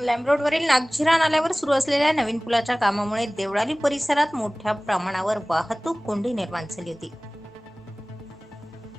लॅम्बरोडवरील नागझिरा नाल्यावर सुरू असलेल्या नवीन पुलाच्या कामामुळे देवळाली परिसरात मोठ्या प्रमाणावर वाहतूक कोंडी निर्माण झाली होती.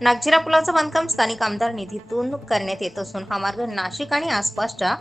नागझिरा पुलाचं बांधकाम स्थानिक आमदार निधीतून करण्यात येत असून हा मार्ग नाशिक आणि आसपासच्या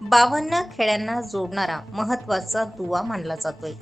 बावन्न खेड्यांना जोडणारा महत्त्वाचा दुवा मानला जातोय.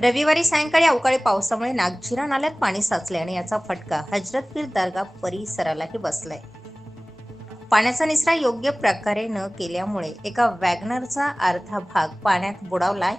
रविवारी सायंकाळी अवकाळी पावसामुळे नागझिरा नाल्यात पाणी साचले आणि याचा फटका हजरतपीर दर्गा परिसरालाही बसलाय. पाण्याचा निचरा योग्य प्रकारे न केल्यामुळे एका वॅगनरचा अर्धा भाग पाण्यात बुडावलाय.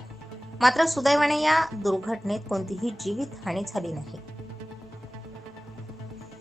मात्र सुदैवाने या दुर्घटनेत कोणतीही जीवितहानी झाली नाही.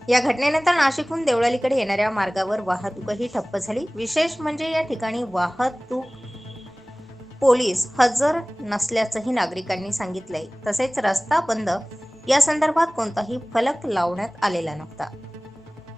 या घटनेनंतर नाशिकहून देवळालीकडे येणाऱ्या मार्गावर वाहतूकही ठप्प झाली. विशेष म्हणजे या ठिकाणी वाहतूक पोलीस हजर नसल्याचंही नागरिकांनी सांगितलंय. तसेच रस्ता बंद या संदर्भात कोणताही फलक लावण्यात आलेला नव्हता.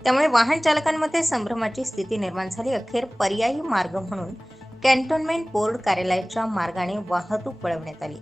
त्यामुळे वाहन चालकांमध्ये संभ्रमाची स्थिती निर्माण झाली. अखेर पर्यायी मार्ग म्हणून कॅन्टोन्मेंट बोर्ड कार्यालयाच्या मार्गाने वाहतूक वळवण्यात आली.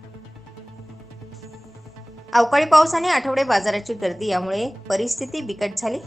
अवकाळी पाऊस आणि आठवडे बाजाराची गर्दी यामुळे परिस्थिती बिकट झाली.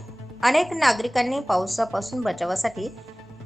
अनेक नागरिकांनी पावसापासून बचावासाठी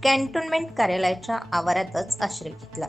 कॅन्टोन्मेंट कार्यालयाच्या आवारातच आश्रय घेतला.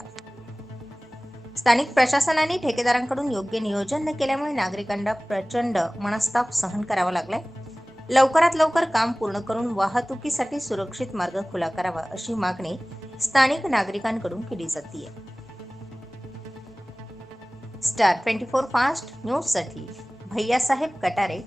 स्थानिक प्रशासनाने ठेकेदारांकडून योग्य नियोजन न केल्यामुळे नागरिकांना प्रचंड मनस्ताप सहन करावा लागलाय. लवकरात लवकर काम पूर्ण करून वाहतुकीसाठी सुरक्षित मार्ग खुला करावा अशी मागणी स्थानिक नागरिकांकडून केली जाते स्टार ट्वेंटी फोर फास्ट न्यूजसाठी भैयासाहेब कटारे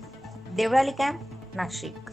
देवळाली कॅम्प नाशिक.